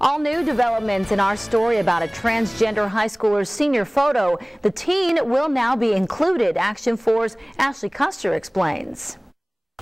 All new developments in our story about a transgender high schooler's senior photo. The teen will now be included. Action 4's Ashley Custer explains.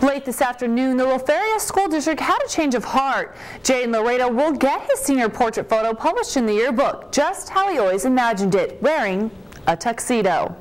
Late this afternoon, the LaFeria School District had a change of heart. Jaden Laredo will get his senior portrait photo published in the yearbook, just how he always imagined it, wearing a tuxedo.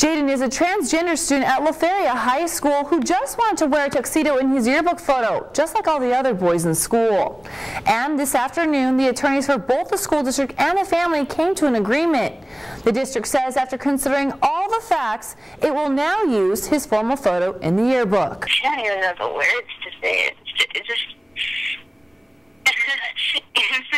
Jaden is a transgender student at LaFeria High School who just wanted to wear a tuxedo in his yearbook photo, just like all the other boys in school. And this afternoon, the attorneys for both the school district and the family came to an agreement. The district says after considering all the facts, it will now use his formal photo in the yearbook. I don't even know the words to say it. It's just,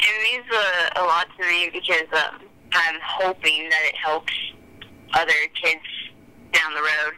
it means a, a lot to me because um, I'm hoping that it helps other kids down the road.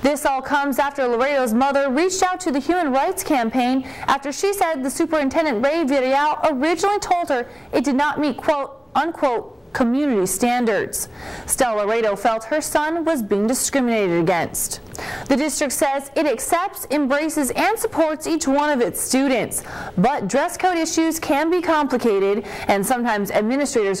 This all comes after Laredo's mother reached out to the Human Rights Campaign after she said the superintendent Ray Villarreal originally told her it did not meet quote unquote community standards. Stella Laredo felt her son was being discriminated against. The district says it accepts, embraces, and supports each one of its students, but dress code issues can be complicated, and sometimes administrators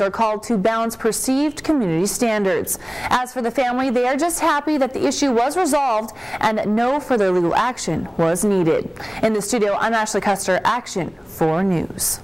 are called to balance perceived community standards. As for the family, they are just happy that the issue was resolved and that no further legal action was needed. In the studio, I'm Ashley Custer, Action 4 News.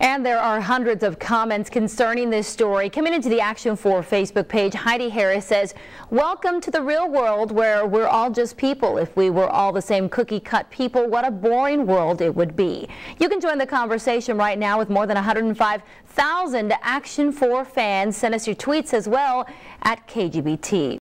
And there are hundreds of comments concerning this story. Coming into the Action 4 Facebook page, Heidi Harris says, Welcome to the real world where we're all just people. If we were all the same cookie cut people, what a boring world it would be. You can join the conversation right now with more than 105,000 Action 4 fans. Send us your tweets as well at KGBT.